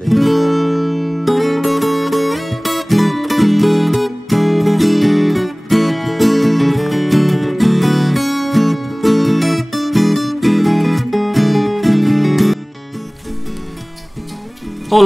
Olá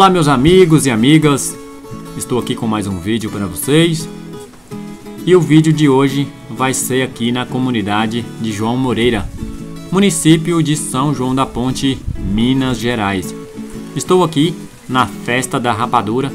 meus amigos e amigas, estou aqui com mais um vídeo para vocês e o vídeo de hoje vai ser aqui na comunidade de João Moreira, município de São João da Ponte, Minas Gerais. Estou aqui na festa da rapadura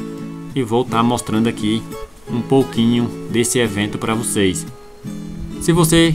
e vou estar tá mostrando aqui um pouquinho desse evento para vocês. Se você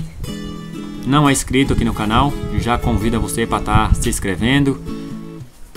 não é inscrito aqui no canal, já convido você para estar tá se inscrevendo.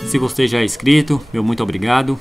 Se você já é inscrito, meu muito obrigado.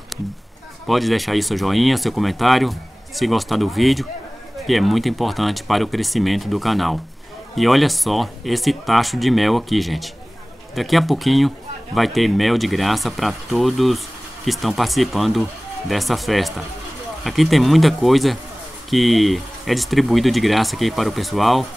Pode deixar aí seu joinha, seu comentário, se gostar do vídeo, que é muito importante para o crescimento do canal. E olha só esse tacho de mel aqui, gente. Daqui a pouquinho vai ter mel de graça para todos que estão participando dessa festa. Aqui tem muita coisa que é distribuído de graça aqui para o pessoal.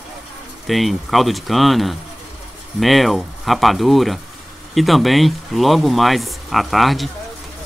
Tem caldo de cana, mel, rapadura e também logo mais à tarde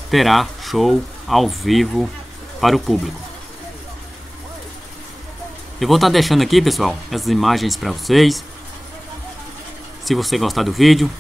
terá show ao vivo para o público. Eu vou estar tá deixando aqui, pessoal, essas imagens para vocês. Se você gostar do vídeo,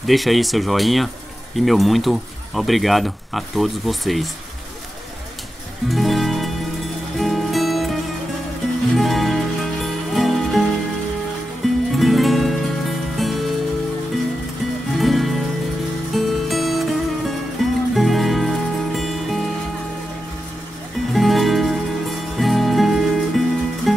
deixa aí seu joinha e meu muito obrigado a todos vocês.